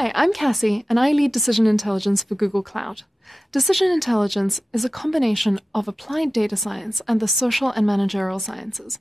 Hi, I'm Cassie, and I lead Decision Intelligence for Google Cloud. Decision Intelligence is a combination of applied data science and the social and managerial sciences,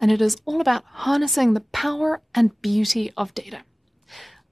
and it is all about harnessing the power and beauty of data.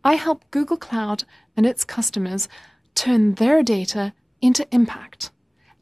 I help Google Cloud and its customers turn their data into impact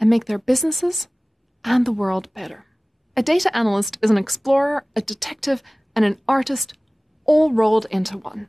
and make their businesses and the world better. A data analyst is an explorer, a detective, and an artist all rolled into one.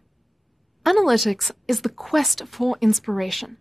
Analytics is the quest for inspiration.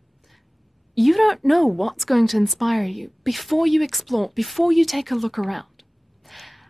You don't know what's going to inspire you before you explore, before you take a look around.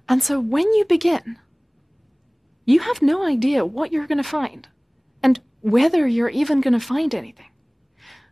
And so when you begin, you have no idea what you're going to find and whether you're even going to find anything.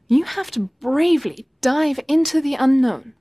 You have to bravely dive into the unknown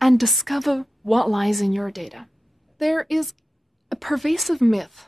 and discover what lies in your data. There is a pervasive myth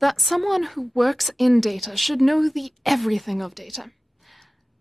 that someone who works in data should know the everything of data.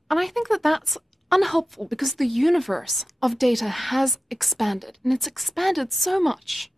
And I think that that's unhelpful because the universe of data has expanded, and it's expanded so much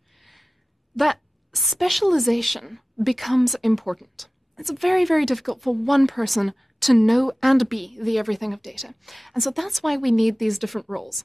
that specialization becomes important. It's very, very difficult for one person to know and be the everything of data. And so that's why we need these different roles.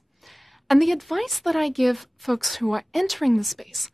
And the advice that I give folks who are entering the space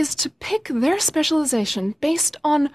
is to pick their specialization based on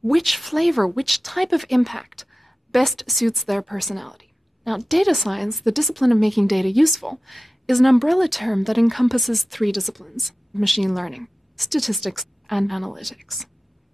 which flavor, which type of impact best suits their personality. Now, data science, the discipline of making data useful, is an umbrella term that encompasses three disciplines machine learning, statistics, and analytics.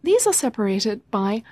These are separated by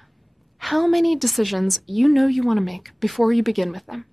how many decisions you know you want to make before you begin with them.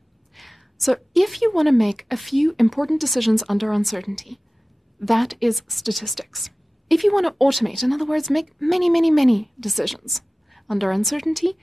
So, if you want to make a few important decisions under uncertainty, that is statistics. If you want to automate, in other words, make many, many, many decisions under uncertainty,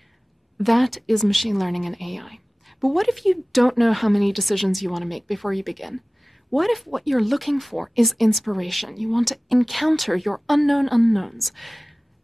that is machine learning and AI. But what if you don't know how many decisions you want to make before you begin? What if what you're looking for is inspiration? You want to encounter your unknown unknowns.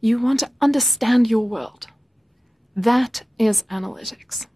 You want to understand your world. That is analytics.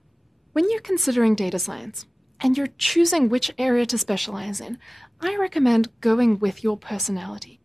When you're considering data science and you're choosing which area to specialize in, I recommend going with your personality.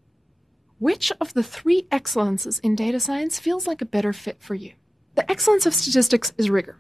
Which of the three excellences in data science feels like a better fit for you? The excellence of statistics is rigor.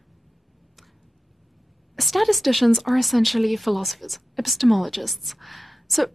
Statisticians are essentially philosophers, epistemologists. So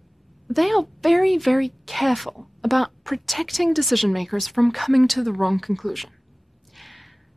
they are very, very careful about protecting decision makers from coming to the wrong conclusion.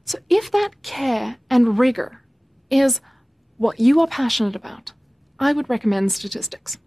So if that care and rigor is what you are passionate about, I would recommend statistics.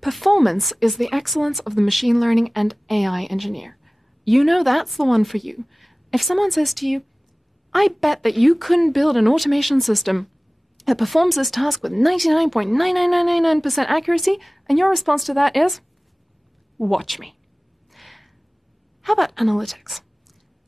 Performance is the excellence of the machine learning and AI engineer. You know that's the one for you. If someone says to you, I bet that you couldn't build an automation system that performs this task with 99.99999% accuracy, and your response to that is, watch me. How about analytics?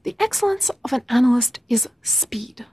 The excellence of an analyst is speed.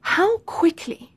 How quickly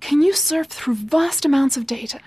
can you surf through vast amounts of data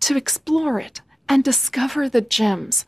to explore it and discover the gems,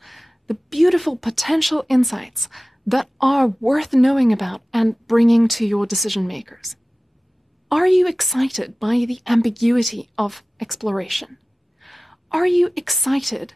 the beautiful potential insights that are worth knowing about and bringing to your decision makers. Are you excited by the ambiguity of exploration? Are you excited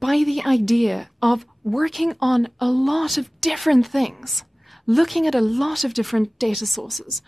by the idea of working on a lot of different things, looking at a lot of different data sources,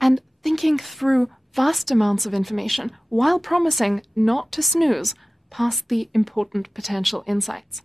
and thinking through vast amounts of information while promising not to snooze past the important potential insights.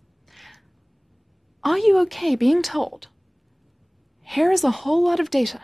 Are you okay being told, here is a whole lot of data,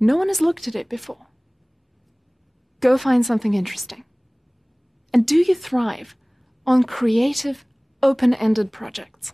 no one has looked at it before? Go find something interesting. And do you thrive on creative, open ended projects?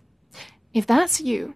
If that's you,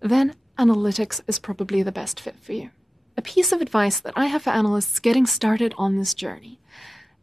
then analytics is probably the best fit for you. A piece of advice that I have for analysts getting started on this journey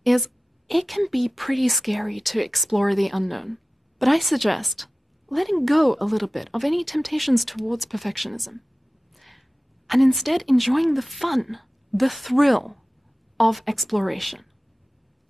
is it can be pretty scary to explore the unknown. But I suggest letting go a little bit of any temptations towards perfectionism and instead enjoying the fun, the thrill of exploration.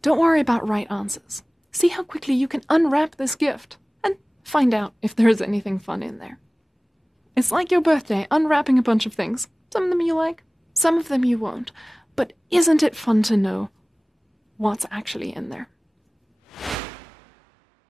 Don't worry about right answers. See how quickly you can unwrap this gift and find out if there is anything fun in there. It's like your birthday, unwrapping a bunch of things. Some of them you like, some of them you won't. But isn't it fun to know what's actually in there.